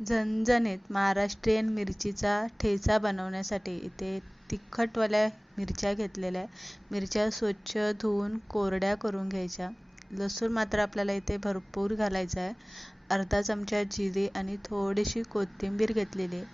झणझणीत महाराष्ट्रीयन मिरचीचा ठेचा बनवण्यासाठी इथे तिखटवाल्या मिरच्या घेतलेल्या आहे मिरच्या स्वच्छ धुवून कोरड्या करून घ्यायच्या. लसूण मात्र आपल्याला इथे भरपूर घालायचा आहे. अर्धा चमचा जिरे आणि थोडीशी कोथिंबीर घेतलेली आहे.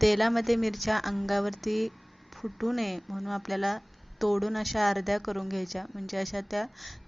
तेलामध्ये मिरच्या अंगावरती फुटू नये म्हणून आपल्याला तोडून अशा अर्ध्या करून घ्यायच्या. म्हणजे अशा त्या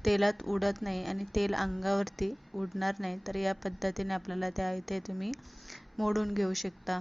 तेलात उडत नाही आणि तेल अंगावरती उडणार नाही. तर या पद्धतीने आपल्याला त्या इथे तुम्ही मोडून घेऊ शकता.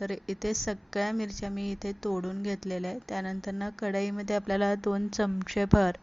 तर इथे सगळ्या मिरच्या मी इथे तोडून घेतलेल्या आहे त्यानंतर ना कढईमध्ये आपल्याला दोन चमचेभर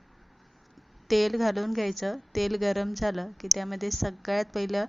तेल घालून घ्यायचं. तेल गरम झालं की त्यामध्ये सगळ्यात पहिलं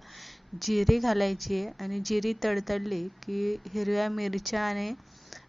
जिरी घालायची आहे. आणि जिरी तडतडली की हिरव्या मिरच्या आणि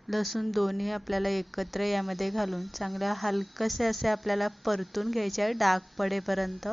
लसूण दोन्ही आपल्याला एकत्र यामध्ये घालून चांगल्या हलकसे असे आपल्याला परतून घ्यायचे आहे डाग पडेपर्यंत.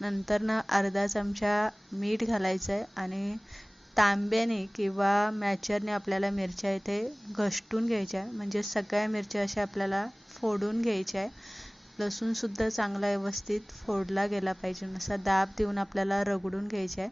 नंतर न अर्धा चमचा मीठ घालायचं आहे आणि तांब्याने किंवा मॅचरने आपल्याला मिरच्या इथे घसटून घ्यायच्या म्हणजे सगळ्या मिरच्या अशा आपल्याला फोडून घ्यायच्या आहे. लसूणसुद्धा चांगला व्यवस्थित फोडला गेला पाहिजे. असा दाब देऊन आपल्याला रगडून घ्यायचा आहे.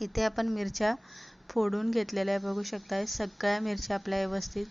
इथे आपण मिरच्या फोडून घेतलेल्या बघू शकता सगळ्या मिरच्या आपल्या व्यवस्थित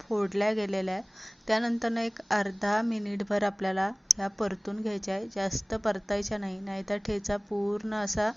फोडल्या गेलेल्या आहे. त्यानंतर एक अर्धा मिनिटभर आपल्याला ह्या परतून घ्यायच्या आहे. जास्त परतायच्या नाही नाहीतर ठेचा पूर्ण असा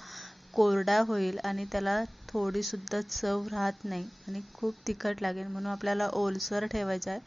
कोरडा होईल आणि त्याला थोडीसुद्धा चव राहत नाही आणि खूप तिखट लागेल म्हणून आपल्याला ओलसर ठेवायचा आहे.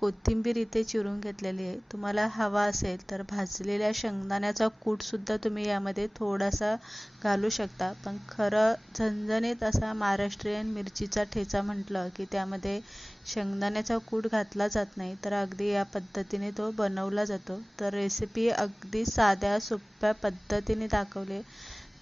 कोथिंबीर इथे चिरून घेतलेली आहे. तुम्हाला हवा असेल तर भाजलेल्या शेंगदाण्याचा कूटसुद्धा तुम्ही यामध्ये थोडासा घालू शकता. पण खरं झणझणीत असा महाराष्ट्रीयन मिरचीचा ठेचा म्हटलं की त्यामध्ये शेंगदाण्याचा कूट घातला जात नाही तर अगदी या पद्धतीने तो बनवला जातो. तर रेसिपी अगदी साध्या सोप्या पद्धतीने दाखवली.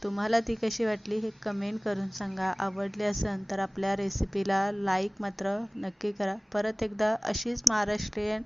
तुम्हाला ती कशी वाटली हे कमेंट करून सांगा. आवडली असेल तर आपल्या रेसिपीला लाईक मात्र नक्की करा. परत एकदा अशीच महाराष्ट्रीयन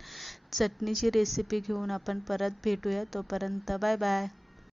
चटणीची रेसिपी घेऊन आपण परत भेटूया. तोपर्यंत बाय बाय